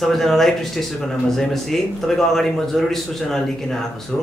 सबैजनालाई क्रिस्टेश्वरको नाममा जयमसी तपाईँको अगाडि म जरुरी सूचना लिइकन आएको छु।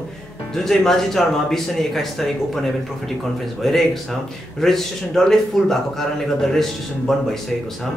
जुन चाहिँ माझी टारमा बिस अनि एक्काइस तारिक ओपन एभेन प्रोफेटिक कन्फरेन्स भइरहेको छ रेजिस्ट्रेसन डल्लै फुल भएको कारणले गर्दा रेजिस्ट्रेसन बन्द भइसकेको छ।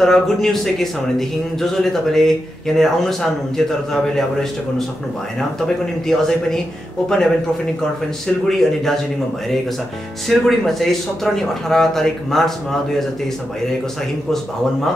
तर गुड न्युज चाहिँ के छ भनेदेखि जो जसले तपाईँले यहाँनिर आउन चाहनुहुन्थ्यो तर तपाईँले अब रेजिस्टर गर्नु सक्नु भएन तपाईँको निम्ति अझै पनि open heaven prophetic conference Siliguri अनि दार्जिलिङमा भइरहेको छ। सिलगढीमा चाहिँ सत्र अनि अठार तारिक मार्चमा दुई हजार तेइसमा भइरहेको छ हिमकोश भवनमा।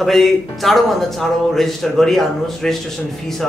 तपाईँ चाँडोभन्दा चाँडो रेजिस्टर गरिहाल्नुहोस्। रेजिस्ट्रेसन फी छ।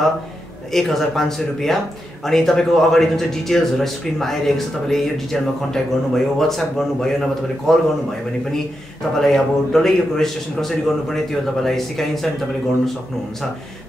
एक हजार पाँच सय रुपियाँ। अनि तपाईँको अगाडि जुन चाहिँ डिटेल्सहरू स्क्रिनमा आइरहेको छ तपाईँले यो डिटेलमा कन्ट्याक्ट गर्नुभयो वाट्सएप गर्नुभयो नभए तपाईँले कल गर्नुभयो भने पनि तपाईँलाई अब डल्लै यो रेजिस्ट्रेसन कसरी गर्नुपर्ने त्यो तपाईँलाई सिकाइन्छ अनि तपाईँले गर्नु सक्नुहुन्छ।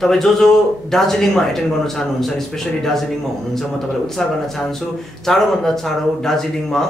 तपाईँ जो जो दार्जिलिङमा एटेन्ड गर्न चाहनुहुन्छ अनि स्पेसली दार्जिलिङमा हुनुहुन्छ म तपाईँलाई उत्साह गर्न चाहन्छु। चाँडोभन्दा चाँडो दार्जिलिङमा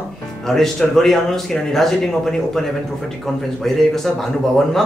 रेजिस्टर गरिहाल्नुहोस् किनभने दार्जिलिङमा पनि ओपन एभेन प्रोफेटिक कन्फरेन्स भइरहेको छ भानुभवनमा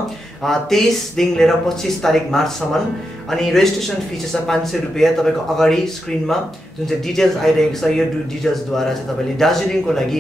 तेइसदेखि लिएर पच्चिस तारिक मार्चसम्म। अनि रेजिस्ट्रेसन फी चाहिँ छ पाँच सय रुपियाँ तपाईँको अगाडि स्क्रिनमा जुन चाहिँ डिटेल्स आइरहेको छ यो डिटेल्सद्वारा चाहिँ तपाईँले दार्जिलिङको लागि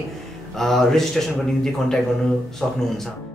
रेजिस्ट्रेसनको निम्ति कन्ट्याक्ट गर्नु सक्नुहुन्छ।